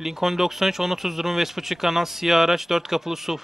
Lincoln 93 1030 durum Vespucci kanal siyah araç 4 kapılı SUV.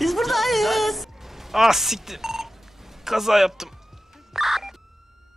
Biz buradayız. Ah siktir. Kaza yaptım.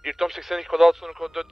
İrtom 82 kod altı sonu kod 4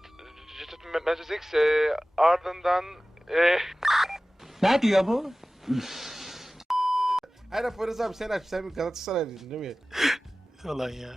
Mercedes X e, ardından e, Ne diyor bu? Aynen Poyraz abi sen aç. Sen bir Galatasaraylıydın değil mi? Yalan ya.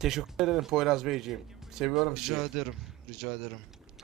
Teşekkür ederim Poyraz Beyciğim. Seviyorum Rica sizi. ederim. Rica ederim.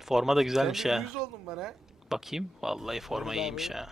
Forma da Sen güzelmiş de ya. yüz oldun bana. Bakayım. Vallahi forma Vallahi iyiymiş abi. ha.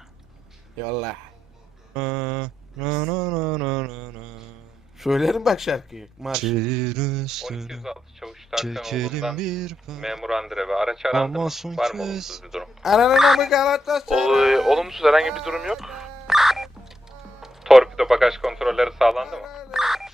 Yallah. Söylerim bak şarkıyı. Marş. Çelir üstüne 1206 Çavuş çekelim bir pan. memur Andre ve araç arandı. Ama son Var mı kez- olumsuz bir durum? Ananına mı Galatasaray? Ol, olumsuz herhangi bir durum yok. Torpido bagaj kontrolleri sağlandı mı?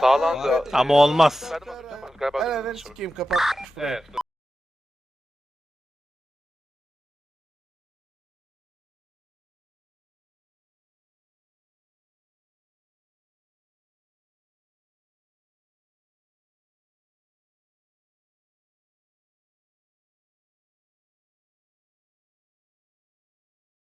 Sağlandı. Ama olmaz. Galiba Ananı sikeyim kapatmış. Evet.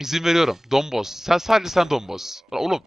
İzin veriyorum. Domboz. Sen sadece sen domboz. Lan Oğlum.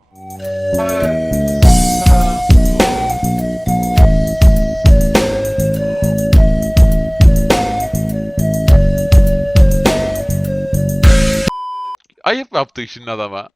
Ayıp yaptık şimdi adama.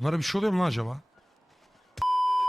Bunlara bir şey oluyor mu lan acaba?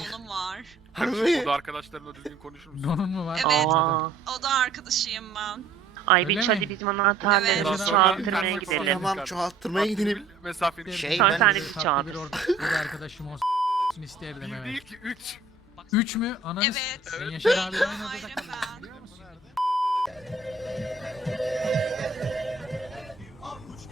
Oğlum var. Harbi. arkadaşlarımla düzgün konuşur musun? Donun mu var? Evet. Aa. O da arkadaşıyım ben. Ay Öyle bir mi? hadi bizim anahtarlarımızı Evet. çoğaltırmaya gidelim. Tamam çoğalttırmaya gidelim. Mesafeli. Şey Sonra ben... de bizi çağır. Bir, bir arkadaşım olsun isterdim Bir evet. değil ki 3. Üç mü? Ananı Evet. Sen Yaşar abi aynı odada Ayrım ben. biliyor musun?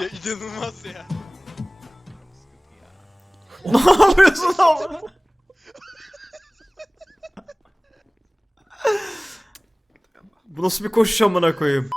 Ya inanılmaz ya. ne yapıyorsun ama? Bu nasıl bir koşuş amına koyayım?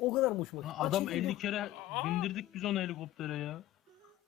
O kadar mı uçmak? Adam 50 kere bindirdik biz onu helikoptere ya.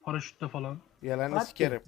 Paraşütle falan. Yalanı Kaç sikerim.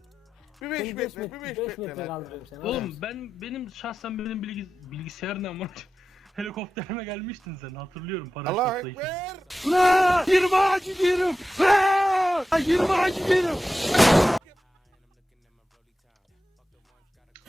Bir beş Seni 5 metre, bir metre, beş 5 metre metre lan. kaldırıyorum seni. Oğlum ben benim şahsen benim bilgi, bilgisayarına ama helikopterime gelmiştin sen hatırlıyorum Allah paraşütle. ekber. 20 ağacı gidiyorum. 20 ağacı gidiyorum.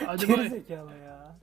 Hadi bay. zekalı ya.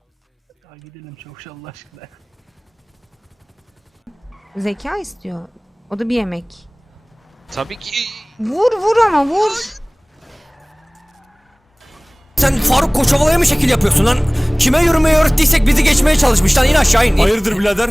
Ya gidelim çavuş Allah aşkına. Zeka istiyor. O da bir yemek. Tabii ki. Vur vur ama vur. Sen Faruk Koçovala'ya mı şekil yapıyorsun lan? Kime yürümeyi öğrettiysek bizi geçmeye çalışmış lan in aşağı in. Hayırdır birader?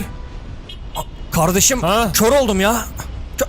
Kardeşim kör oldum ya.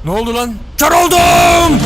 ne oldu lan? Kör oldum!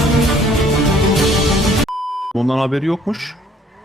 Bundan haberi yokmuş.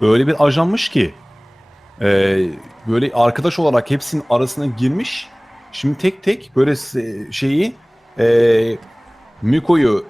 Böyle bir ajanmış ki. eee, böyle arkadaş olarak hepsinin arasına girmiş. Şimdi tek tek böyle se- şeyi eee Miko'yu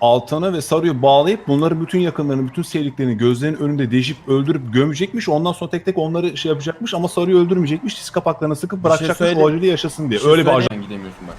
Altan'ı ve Saru'yu bağlayıp bunların bütün yakınlarını, bütün sevdiklerini gözlerinin önünde deşip öldürüp gömecekmiş. Ondan sonra tek tek onları şey yapacakmış ama Saru'yu öldürmeyecekmiş. Diz kapaklarına sıkıp bırakacakmış söyle- o acıyla yaşasın diye. Öyle bir ajan. gidemiyorsun bak.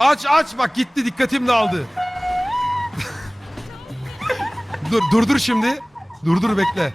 Aç aç bak gitti dikkatim dağıldı. dur dur dur şimdi. Dur dur bekle.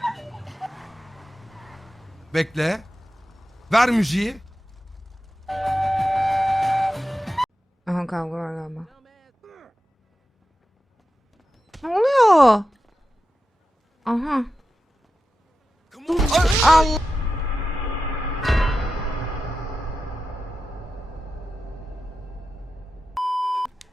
Bekle. Ver müziği. Aha kavga var galiba. Ne oluyor? Aha. Allah.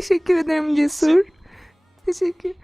Teşekkür ederim Cesur. Teşekkür.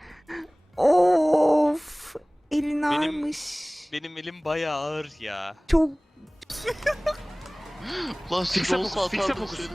Of. Elin ağırmış. Benim elim bayağı ağır ya. Çok Plastik olsa atardım seni.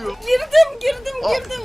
Girdim girdim girdim.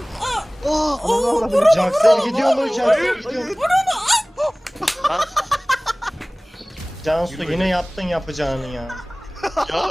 Jackson gidiyor mu? Jackson gidiyor mu? Cansu yine yaptın yapacağını ya. Ya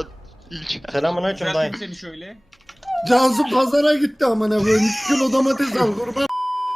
ilk Selamun aleyküm dayı. seni şöyle. Cansu pazara gitti amına koyayım. 2 kilo domates al kurban.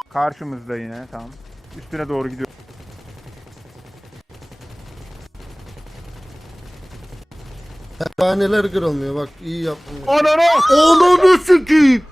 Karşımızda yine tamam. Üstüne doğru gidiyor. Pervaneler kırılmıyor bak iyi yaptın. Ananı! Ananı sikeyim!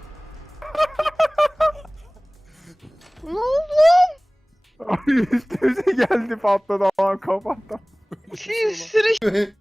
Üstümüze geldi patladı aman kapattım.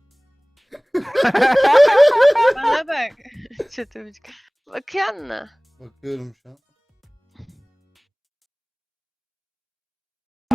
Bana bak. Çetemcik. Bakıyor musun? Bakıyorum şu an.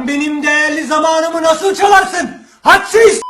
Benim değerli zamanımı nasıl çalarsın? Hadsiz!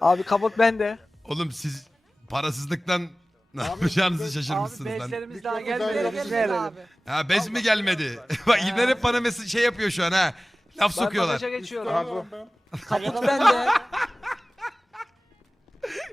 Abi kabuk bende. Oğlum siz parasızlıktan ne yapacağınızı şaşırmışsınız lan. daha gelmedi. Ha bez mi gelmedi? Bak İbner hep bana mesaj şey yapıyor şu an ha. Laf sokuyorlar. geçiyorum. Aha bu. Kabuk bende.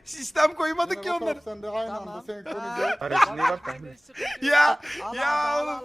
Sistem koymadık ki onları. Sen de aynı anda senkronize. Aracını iyi bak. Ya ya oğlum.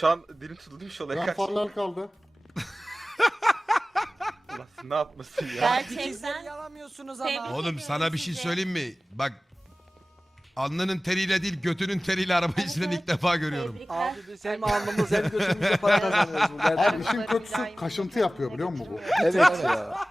Şu an dilim tutuldu şu olaya Ben kaç. farlar kaldı. Allah ne yapmasın ya. Gerçekten. yalamıyorsunuz Oğlum sana bir şey söyleyeyim mi? Bak alnının teriyle değil götünün teriyle araba süren ilk defa görüyorum. Abi biz hem alnımız hem gözümüzde para kazanıyoruz bu gerçekten. İşin kötüsü kaşıntı yapıyor biliyor musun bu? Evet ya.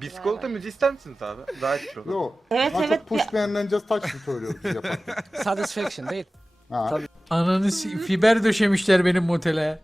Biskolata müziği ister misiniz abi? Daha iyi olur. Yo. Evet Daha evet. çok push beğenilince taş mı söylüyoruz biz yaparken? Satisfaction değil. Ha. Ananı fiber döşemişler benim motele.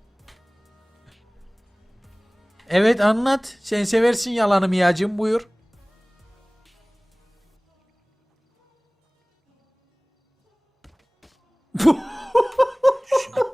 Evet anlat. Sen seversin yalanı Miyacım buyur.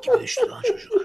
Gibi düştü lan çocuk.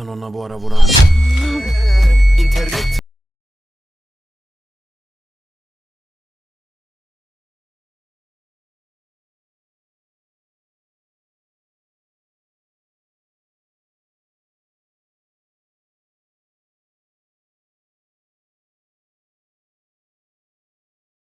Zaten ona bu ara vuran. İnternet